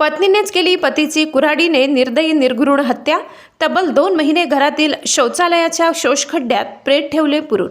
पत्नीनेच केली पतीची कुऱ्हाडीने निर्दयी निर्घृण हत्या तब्बल दोन महिने घरातील शौचालयाच्या शोषखड्ड्यात प्रेत ठेवले पुरून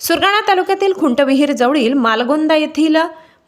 सुरगाणा तालुक्यातील खुंटविहीर जवळील मालगोंदा येथील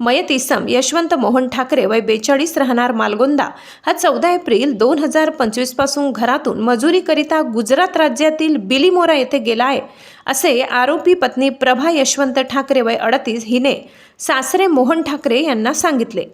मयत इसम यशवंत मोहन ठाकरे वय बेचाळीस राहणार मालगोंदा. हा चौदा एप्रिल दोन हजार पंचवीसपासून घरातून मजुरीकरिता गुजरात राज्यातील बिलीमोरा येथे गेला आहे असे आरोपी पत्नी प्रभा यशवंत ठाकरे वय अडतीस हिने सासरे मोहन ठाकरे यांना सांगितले.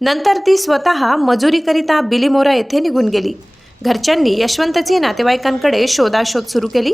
नंतर ती स्वतः मजुरीकरिता बिलीमोरा येथे निघून गेली. घरच्यांनी यशवंतचे नातेवाईकांकडे शोधाशोध सुरू केली.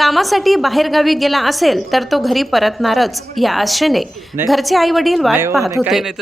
कामासाठी बाहेरगावी गेला असेल तर तो घरी परतणारच या आशेने. घरचे आई वडील वाट हो, पाहत होते.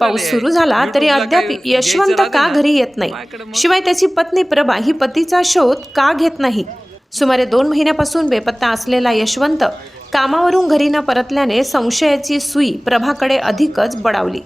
पाऊस सुरू झाला तरी अद्याप यशवंत का? घरी येत नाही? शिवाय त्याची पत्नी प्रभा ही पतीचा शोध का घेत नाही? सुमारे दोन महिन्यापासून बेपत्ता असलेला यशवंत कामावरून घरी न परतल्याने संशयाची सुई प्रभाकडे अधिकच बडावली.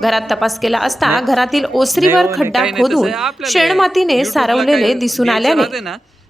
घरात तपास केला असता घरातील ओसरीवर हो, खड्डा खोदून शेणमातीने सारवलेले दिसून आल्याने?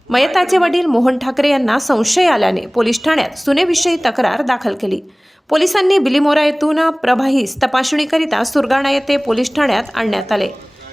मयताचे वडील मोहन ठाकरे यांना संशय आल्याने पोलीस ठाण्यात सुनेविषयी तक्रार दाखल केली. पोलिसांनी बिलीमोरा येथून प्रभाहीस तपासणीकरिता सुरगाणा येथे पोलीस ठाण्यात आणण्यात आले.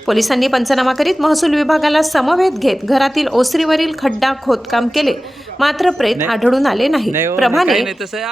पोलिसांनी पंचनामा करीत महसूल विभागाला समवेत घेत घरातील ओसरीवरील खड्डा खोदकाम केले. मात्र प्रेत आढळून आले नाही. हो, प्रभाने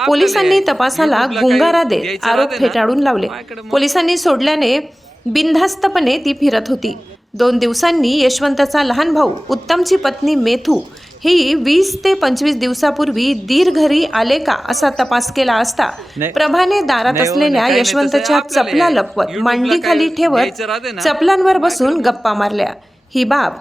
पोलिसांनी. तपासाला गुंगारा देत आरोप? फेटाळून लावले. पोलिसांनी सोडल्याने बिनधास्तपणे ती फिरत होती. दोन दिवसांनी यशवंताचा लहान भाऊ उत्तमची पत्नी मेथू ही वीस ते पंचवीस दिवसापूर्वी दीर घरी आले का असा तपास केला असता. प्रभाने दारात हो, असलेल्या यशवंतच्या चपला. लपवत मांडीखाली काही ठेवत? चपलांवर बसून गप्पा मारल्या ही बाब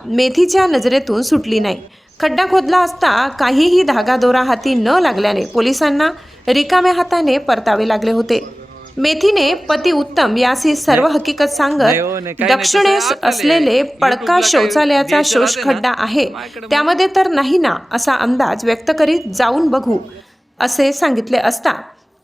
मेथीच्या नजरेतून सुटली नाही खड्डा खोदला असता काहीही धागादोरा हाती न लागल्याने पोलिसांना रिकाम्या हाताने परतावे लागले होते मेथीने पती उत्तम यासी सर्व हकीकत हो, सांगत नाही, दक्षिणेस असलेले. पडका शौचालयाचा शोष? खड्डा आहे. त्यामध्ये तर नाही ना असा अंदाज व्यक्त करीत जाऊन बघू असे सांगितले असता.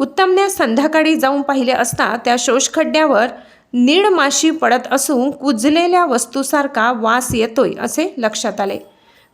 उत्तमने संध्याकाळी जाऊन पाहिले असता त्या शोषखड्ड्यावर नीड माशी पडत असून कुजलेल्या वस्तूसारखा वास येतोय असे लक्षात आले.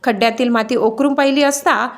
खड्ड्यातील माती ओकरून पाहिली असता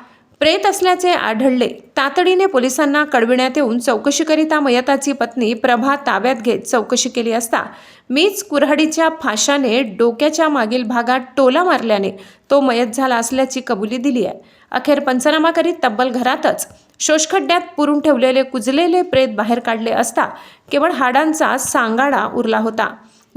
प्रेत असल्याचे आढळले. तातडीने पोलिसांना कळविण्यात येऊन चौकशीकरिता मयताची पत्नी प्रभा ताब्यात घेत चौकशी केली असता मीच कुऱ्हाडीच्या फाशाने डोक्याच्या मागील भागात टोला मारल्याने तो मयत झाला असल्याची कबुली दिली आहे. अखेर पंचनामा करीत तब्बल घरातच शोषखड्ड्यात पुरून ठेवलेले कुजलेले प्रेत बाहेर काढले असता केवळ हाडांचा सांगाडा उरला होता.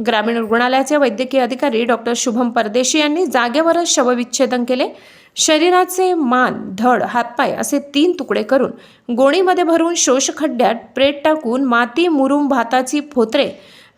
ग्रामीण रुग्णालयाचे वैद्यकीय अधिकारी डॉक्टर शुभम परदेशी यांनी जागेवरच शवविच्छेदन केले. शरीराचे मान धड हातपाय असे तीन तुकडे करून गोणीमध्ये भरून शोषखड्ड्यात प्रेत टाकून माती मुरुम भाताची फोत्रे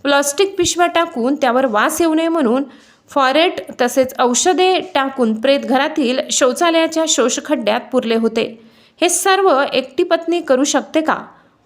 प्लास्टिक पिशव्या टाकून त्यावर वास येऊ नये म्हणून फॉरेट तसेच औषधे टाकून प्रेत घरातील शौचालयाच्या शोषखड्ड्यात पुरले होते. हे सर्व एकटी पत्नी करू शकते का?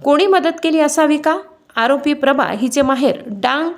कोणी मदत केली असावी का? आरोपी प्रभा हिचे माहेर डांग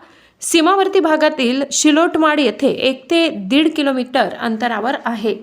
सीमावर्ती भागातील शिलोटमाड येथे एक ते दीड किलोमीटर अंतरावर आहे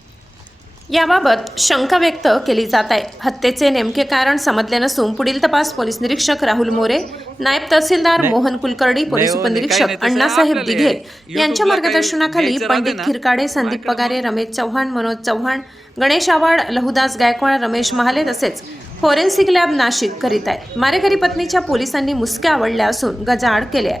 याबाबत शंका व्यक्त केली जात आहे हत्येचे नेमके कारण समजले नसून पुढील तपास पोलीस निरीक्षक राहुल मोरे नायब तहसीलदार मोहन कुलकर्णी पोलीस हो, काही उपनिरीक्षक अण्णासाहेब दिघे. यांच्या मार्गदर्शनाखाली पंडित? खिरकाडे संदीप पगारे रमेश चव्हाण मनोज चव्हाण गणेश आव्हाड लहुदास गायकवाड रमेश महाले तसेच फॉरेन्सिक लॅब नाशिक करीत आहे. मारेकरी पत्नीच्या पोलिसांनी मुसक्या आवडल्या असून गजाआड केले आहे.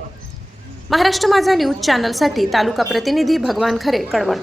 महाराष्ट्र माझा न्यूज चॅनलसाठी तालुका प्रतिनिधी भगवान खरे कळवण.